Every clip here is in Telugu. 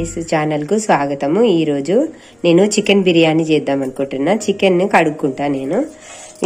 ఏసు ఛానల్కు స్వాగతము. ఈరోజు నేను చికెన్ బిర్యానీ చేద్దాం అనుకుంటున్నా. చికెన్ కడుక్కుంటా నేను.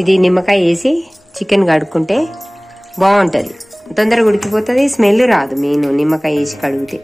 ఇది నిమ్మకాయ వేసి చికెన్ కడుక్కుంటే బాగుంటుంది తొందరగా ఉడికిపోతుంది స్మెల్ రాదు మెయిన్ నిమ్మకాయ వేసి కడిగితే.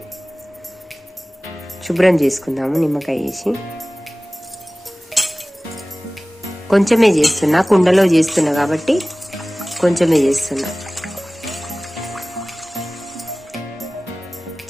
శుభ్రం చేసుకుందాము నిమ్మకాయ వేసి. కొంచెమే చేస్తున్నా కుండలో చేస్తున్నా కాబట్టి కొంచెమే చేస్తున్నా.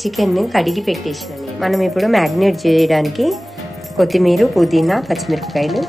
చికెన్ కడిగి పెట్టేసిన మనం ఇప్పుడు మ్యాగ్నేట్ చేయడానికి కొత్తిమీర పుదీనా పచ్చిమిరపకాయలు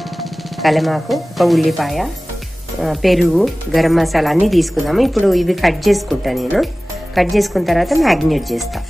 కలమాకు ఒక ఉల్లిపాయ పెరుగు గరం మసాలా అన్నీ తీసుకుందాము. ఇప్పుడు ఇవి కట్ చేసుకుంటా నేను. కట్ చేసుకున్న తర్వాత మ్యాగ్నేట్ చేస్తాను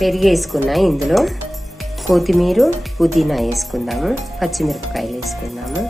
పెరిగి వేసుకున్నా ఇందులో కొత్తిమీర పుదీనా వేసుకుందాము పచ్చిమిరపకాయలు వేసుకుందాము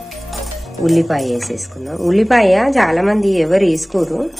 ఉల్లిపాయ వేసేసుకుందాం. ఉల్లిపాయ చాలామంది ఎవరు వేసుకోరు.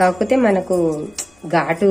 కాకపోతే మనకు ఘాటు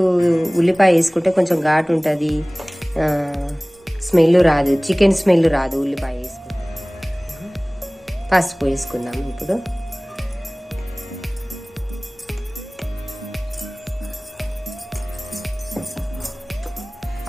ఉల్లిపాయ వేసుకుంటే కొంచెం ఘాటు ఉంటుంది. స్మెల్ రాదు. చికెన్ స్మెల్ రాదు ఉల్లిపాయ వేసుకుందాం పసుపు వేసుకుందాం ఇప్పుడు.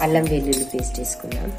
అల్లం వెల్లుల్లి పేస్ట్ వేసుకున్నాం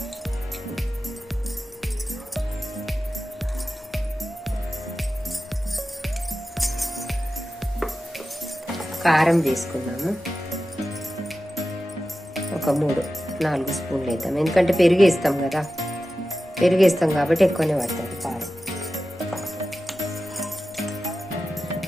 కారం వేసుకున్నాము ఒక మూడు నాలుగు స్పూన్లు వేద్దాం. ఎందుకంటే పెరుగు వేస్తాం కదా. పెరుగు వేస్తాం కాబట్టి ఎక్కువనే పడుతుంది కారం.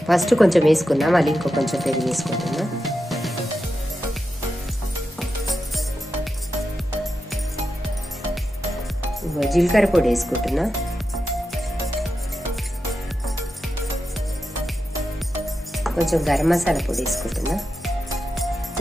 ఫస్ట్ కొంచెం వేసుకుందాం మళ్ళీ ఇంకో కొంచెం పెరుగు జీలకర్ర పొడి వేసుకుంటున్నా. కొంచెం గరం మసాలా పొడి వేసుకుంటున్నా.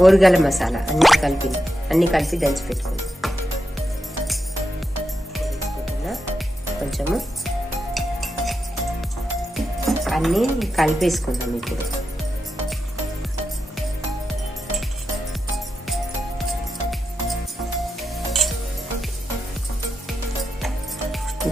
ఓరుగల మసాలా అన్ని కలిపి అన్ని కలిపి దంచి పెట్టుకున్నా కొంచెము. అన్నీ కలిపేసుకుందాం ఇప్పుడు.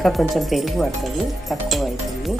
ఇంకా కొంచెం పెరుగు పడుతుంది తక్కువ అవుతుంది.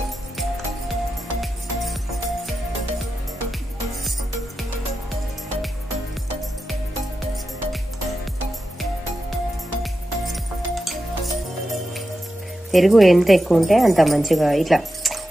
పెరుగు ఎంత ఎక్కువ ఉంటే అంత మంచిగా ఇట్లా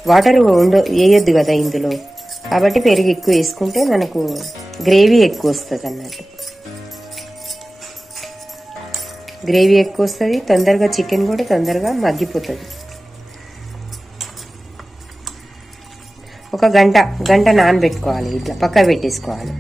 వాటర్ ఉండ వేయొద్దు కదా ఇందులో. కాబట్టి పెరుగు ఎక్కువ వేసుకుంటే మనకు గ్రేవీ ఎక్కువ వస్తుంది అన్నట్టు గ్రేవీ ఎక్కువ వస్తుంది తొందరగా చికెన్ కూడా తొందరగా మగ్గిపోతుంది. ఒక గంట గంట నానబెట్టుకోవాలి ఇట్లా పక్క పెట్టేసుకోవాలి.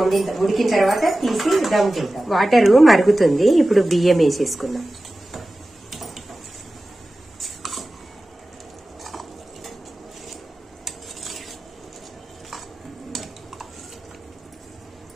ఉడికిన- తర్వాత తీసి దమ్ చేద్దాం. వాటర్ మరుగుతుంది. ఇప్పుడు బియ్యం వేసేసుకుందాం.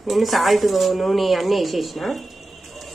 నేను సాల్ట్ నూనె అన్నీ వేసేసిన.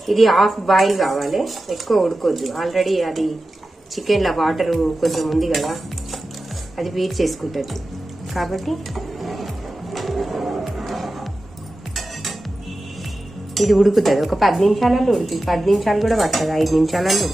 ఇది హాఫ్ బాయిల్ కావాలి. ఎక్కువ ఉడకొద్దు. ఆల్రెడీ అది చికెన్లో వాటర్ కొంచెం ఉంది కదా. అది వీట్ చేసుకుంటుంది. కాబట్టి ఇది ఉడుకుతుంది. ఒక పది నిమిషాలలో ఉడుకుతుంది. పది నిమిషాలు కూడా పడుతుంది ఐదు నిమిషాలలో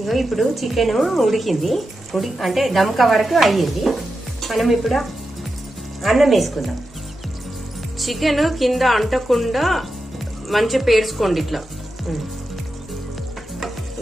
ఇగో ఇప్పుడు చికెన్ ఉడికింది. ఉడి అంటే దమ్క వరకు అయ్యింది. మనం ఇప్పుడు అన్నం వేసుకుందాం. చికెన్ కింద అంటకుండా మంచిగా పేర్చుకోండి ఇట్లా.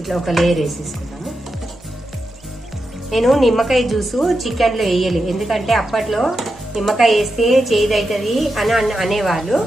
ఇట్లా ఒక లేయర్ వేసేసుకుందాము. నేను నిమ్మకాయ జ్యూసు చికెన్లో వేయలే. ఎందుకంటే అప్పట్లో నిమ్మకాయ వేస్తే చేదు అవుతుంది అని అనేవాళ్ళు.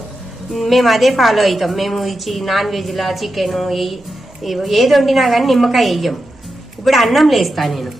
మేము అదే ఫాలో అవుతాం. మేము ఇచ్చి నాన్ వెజ్లా చికెన్ ఏది వండినా కానీ నిమ్మకాయ వేయం. ఇప్పుడు అన్నం లేస్తా నేను.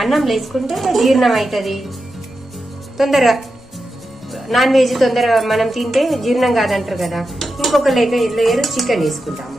అన్నం లేసుకుంటే జీర్ణం అవుతుంది తొందరగా నాన్ వెజ్ తొందరగా మనం తింటే జీర్ణం కాదంటారు కదా. ఇంకొక లేక లేరు చికెన్ వేసుకుంటాము.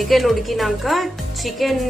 చికెన్ ఉడికినాక చికెన్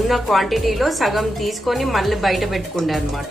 ఉన్న క్వాంటిటీలో సగం తీసుకొని మళ్ళీ బయట పెట్టుకుండే అనమాట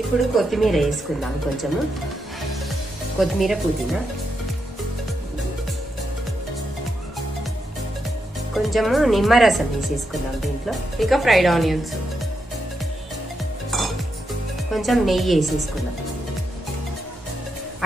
ఇప్పుడు కొత్తిమీర వేసుకుందాం కొంచెము. కొత్తిమీర పుదీనా. కొంచెము నిమ్మరసం వేసేసుకుందాం దీంట్లో. ఇంకా ఫ్రైడ్ ఆనియన్స్. కొంచెం నెయ్యి వేసేసుకున్నాం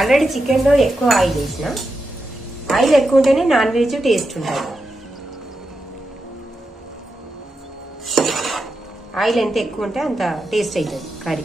ఆల్రెడీ చికెన్లో ఎక్కువ ఆయిల్ వేసిన. ఆయిల్ ఎక్కువ ఉంటేనే నాన్ వెజ్ టేస్ట్ ఉంటుంది. ఆయిల్ ఎంత ఎక్కువ ఉంటే అంత టేస్ట్ అవుతుంది కర్రీ.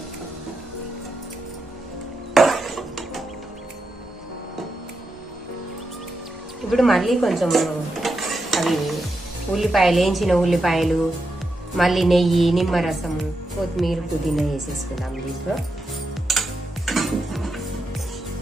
ఇప్పుడు మళ్ళీ కొంచెం అవి ఉల్లిపాయలు వేయించిన ఉల్లిపాయలు మళ్ళీ నెయ్యి నిమ్మరసము కొత్తిమీర పుదీనా వేసేసుకుందాం దీంట్లో.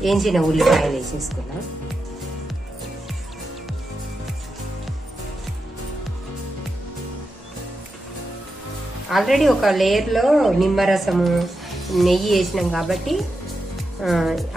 వేయించిన ఉల్లిపాయలు వేసేసుకుందాం. ఆల్రెడీ ఒక లేయర్లో నిమ్మరసము నెయ్యి వేసినాం కాబట్టి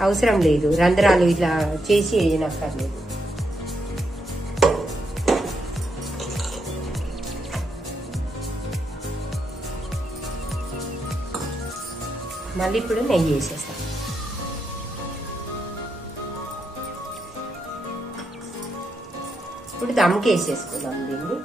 అవసరం లేదు. రంధ్రాలు ఇట్లా చేసి వేయనక్కర్లేదు. మళ్ళీ ఇప్పుడు నెయ్యి వేసేస్తాం. ఇప్పుడు దమ్కి వేసేసుకుందాం దీన్ని.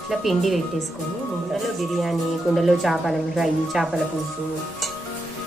ఇట్లా పిండి పెట్టేసుకొని కుండలో బిర్యానీ కుండలో చేపల ఫ్రై చేపల పులుసు.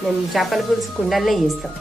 మేము చేపల పులుసు కుండలనే చేస్తాం.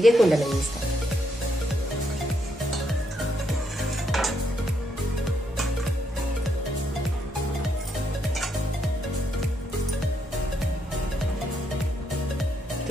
ఇదే కుండలో చేస్తాం.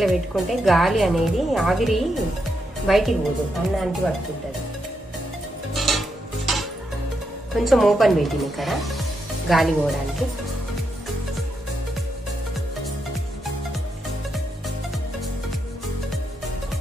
ఇట్లా పెట్టుకుంటే గాలి అనేది ఆవిరి బయటికి పోదు అన్నానికి పట్టుకుంటుంది. కొంచెం ఓపెన్ పెట్టింది ఇక్కడ గాలి పోవడానికి.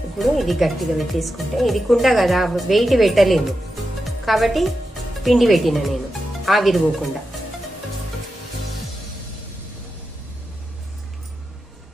ఇప్పుడు ఇది గట్టిగా పెట్టేసుకుంటే ఇది కుండ కదా వెయిట్ పెట్టలేము. కాబట్టి పిండి పెట్టిన నేను ఆవిరి పోకుండా.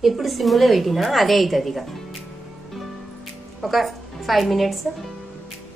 ఇప్పుడు సిమ్లో పెట్టినా అదే అవుతుంది ఇక. ఒక ఫైవ్ మినిట్స్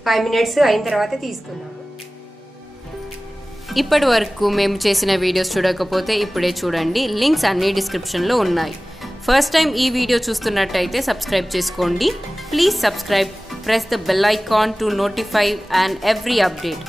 ఫైవ్ మినిట్స్ అయిన తర్వాత తీసుకుందాము. ఇప్పటి వరకు మేము చేసిన వీడియోస్ చూడకపోతే ఇప్పుడే చూడండి. లింక్స్ అన్ని డిస్క్రిప్షన్లో ఉన్నాయి. ఫస్ట్ టైం ఈ వీడియో చూస్తున్నట్టయితే సబ్స్క్రైబ్ చేసుకోండి. Please subscribe press the bell icon to notify and every update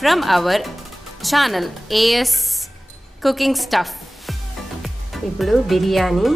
from our channel AS cooking stuff ఇప్పుడు బిర్యానీ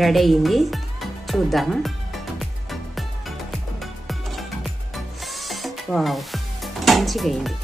రెడీ అయింది చూద్దాం వావ్ మంచిగా అయింది.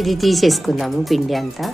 ఇది తీసేసుకుందాము పిండి అంతా.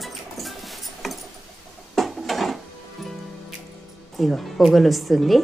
ఇగో పొగలు వస్తుంది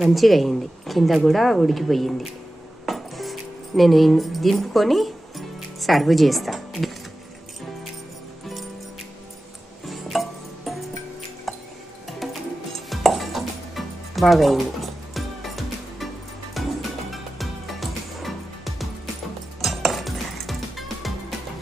మంచిగా అయింది. కింద కూడా ఉడికిపోయింది. నేను దింపుకొని సర్వ్ చేస్తాను బాగా అయింది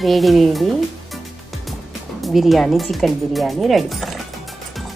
వేడి వేడి బిర్యానీ చికెన్ బిర్యానీ రెడీ.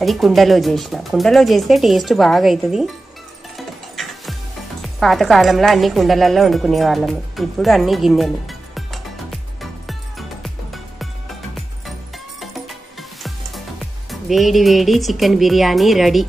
అది కుండలో చేసిన. కుండలో చేస్తే టేస్ట్ బాగా అవుతుంది పాతకాలంలో అన్ని కుండలలో వండుకునే వాళ్ళము ఇప్పుడు అన్ని గిన్నెలు. వేడి వేడి చికెన్ బిర్యానీ రెడీ.